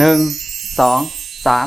หนึ่งสองสาม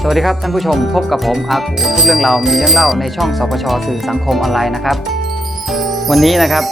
สวัสดีครับท่านผู้ชมพบกับผมอากูทุกเรื่องเรามีเรื่องเล่าในช่องสปชสื่อสังคมออนไลน์นะครับ วันนี้นะครับ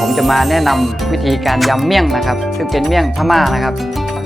ผมจะมาแนะนำวิธีการยำเมี่ยงนะครับ ซึ่งเป็นเมี่ยงพม่านะครับ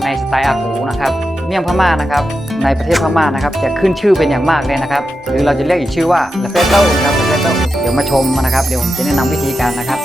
ในสไตล์อากูนะครับเมี่ยงพม่านะครับในประเทศพม่านะครับจะขึ้นชื่อเป็นอย่างมากเลยนะครับหรือเราจะเรียกอีกชื่อว่าลาเฟเต้นะครับลาเฟเต้เดี๋ยวมาชมนะครับ เดี๋ยวผมจะแนะนำวิธีการนะครับ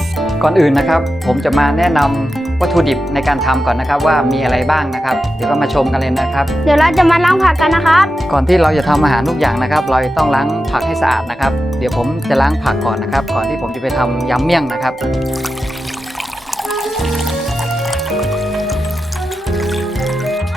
ก่อนอื่นนะครับ ผมจะมาแนะนำ วัตถุดิบในการทำก่อนนะครับว่ามีอะไรบ้างนะครับ เดี๋ยวก็มาชมกันเลยนะครับ เดี๋ยวเราจะมาล้างผักกันนะครับ ก่อนที่เราจะทำอาหารทุกอย่างนะครับ เราจะต้องล้างผักให้สะอาดนะครับ เดี๋ยวผมจะล้างผักก่อนนะครับ ก่อนที่ผมจะไปทำยำเมี่ยงนะครับ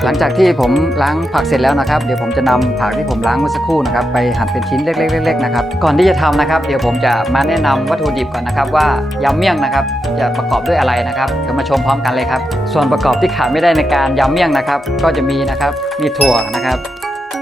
หลังจากที่ผมล้างผักเสร็จแล้วนะครับ เดี๋ยวผมจะนำผักที่ผมล้างเมื่อสักครู่นะครับไปหั่นเป็นชิ้นเล็กๆๆนะครับ ก่อนที่จะทำนะครับ เดี๋ยวผมจะมาแนะนำวัตถุดิบก่อนนะครับ ว่ายำเมี่ยงนะครับจะประกอบด้วยอะไรนะครับเดี๋ยวมาชมพร้อมกันเลยครับ ส่วนประกอบที่ขาดไม่ได้ในการยำเมี่ยงนะครับ ก็จะมีนะครับมีถั่วนะครับ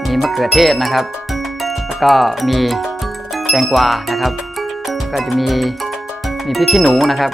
มีมะเขือเทศนะครับ แล้วก็มีแตงกวานะครับ ก็จะมีมีพริกขี้หนูนะครับ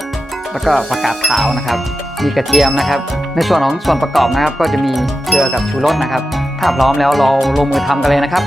แล้วก็ผักกาดขาวนะครับ มีกระเทียมนะครับ ในส่วนของส่วนประกอบนะครับ ก็จะมีเกลือกับชูรสนะครับ ถ้าพร้อมแล้วเราลงมือทำกันเลยนะครับ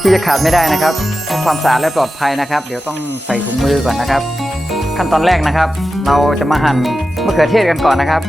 ที่จะขาดไม่ได้นะครับเพื่อความสะอาดและปลอดภัยนะครับ เดี๋ยวต้องใส่ถุงมือก่อนนะครับ ขั้นตอนแรกนะครับ เราจะมาหั่นมะเขือเทศกันก่อนนะครับ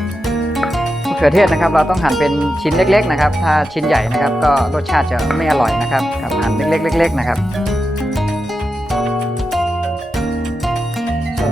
มะเขือเทศนะครับ เราต้องหั่นเป็นชิ้นเล็ก ๆ นะครับ ถ้าชิ้นใหญ่นะครับ ก็รสชาติจะไม่อร่อยนะครับครับหั่นเล็กๆเล็กๆนะครับ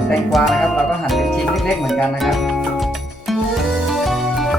แตงกวานะครับ เราก็หั่นเป็นชิ้นเล็กๆเหมือนกันนะครับ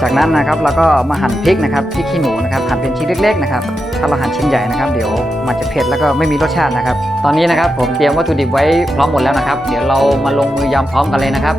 จากนั้นนะครับเราก็มาหั่นพริกนะครับพริกขี้หนูนะครับหั่นเป็นชิ้นเล็กๆนะครับถ้าเราหั่นชิ้นใหญ่นะครับ เดี๋ยวมันจะเผ็ดแล้วก็ไม่มีรสชาตินะครับ ตอนนี้นะครับผมเตรียมวัตถุดิบไว้พร้อมหมดแล้วนะครับ เดี๋ยวเรามาลงมือยำพร้อมกันเลยนะครับ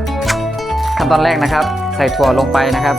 ขั้นตอนแรกนะครับ ใส่ถั่วลงไปนะครับ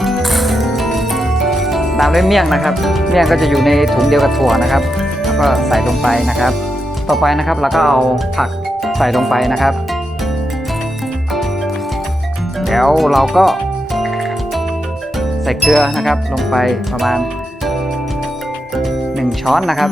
ตามด้วยเมี่ยงนะครับ เมี่ยงก็จะอยู่ในถุงเดียวกับถั่วนะครับ แล้วก็ใส่ลงไปนะครับ ต่อไปนะครับเราก็เอาผักใส่ลงไปนะครับ แล้วเราก็ใส่เกลือนะครับลงไปประมาณ 1 ช้อนนะครับ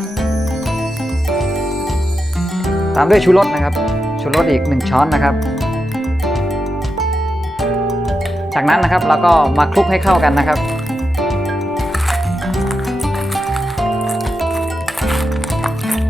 ตามด้วยชูรสนะครับ ชูรสอีก 1 ช้อนนะครับ จากนั้นนะครับเราก็มาคลุกให้เข้ากันนะครับ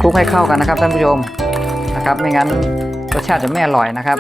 คลุกให้เข้ากันนะครับท่านผู้ชมนะครับ ไม่งั้นรสชาติจะไม่อร่อยนะครับ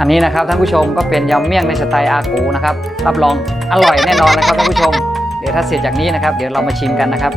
อันนี้นะครับท่านผู้ชมก็เป็นยำเมี่ยงในสไตล์อากูนะครับรับรองอร่อยแน่นอนนะครับท่านผู้ชม เดี๋ยวถ้าเสร็จจากนี้นะครับ เดี๋ยวเรามาชิมกันนะครับ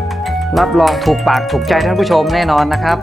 รับรองถูกปากถูกใจท่านผู้ชมแน่นอนนะครับ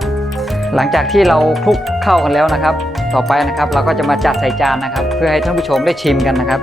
หลังจากที่เราคลุกเข้ากันแล้วนะครับ ต่อไปนะครับเราก็จะมาจัดใส่จานนะครับ เพื่อให้ท่านผู้ชมได้ชิมกันนะครับ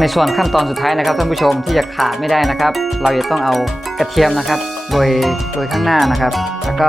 ในส่วนขั้นตอนสุดท้ายนะครับท่านผู้ชมที่จะขาดไม่ได้นะครับ เราจะต้องเอากระเทียมนะครับ โดยโดยข้างหน้านะครับ แล้วก็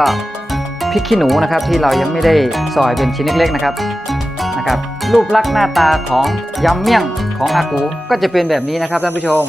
พริกขี้หนูนะครับที่เรายังไม่ได้ซอยเป็นชิ้นเล็กๆนะครับนะครับ รูปลักษณ์หน้าตาของยำเมี่ยงของอากูก็จะเป็นแบบนี้นะครับท่านผู้ชม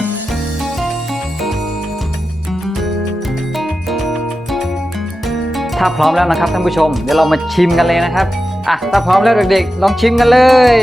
ถ้าพร้อมแล้วนะครับท่านผู้ชม เดี๋ยวเรามาชิมกันเลยนะครับ อะ ถ้าพร้อมแล้วเด็กๆ ลองชิมกันเลย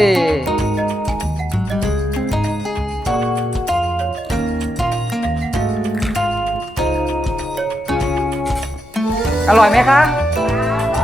อร่อยไหมคะ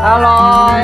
อร่อย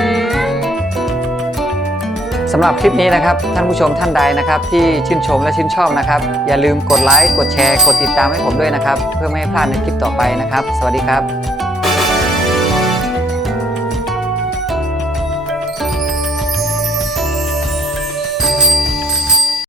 สำหรับคลิปนี้นะครับ ท่านผู้ชมท่านใดนะครับ ที่ชื่นชมและชื่นชอบนะครับ อย่าลืมกดไลค์กดแชร์ กดติดตามให้ผมด้วยนะครับ เพื่อไม่ให้พลาดในคลิปต่อไปนะครับ สวัสดีครับ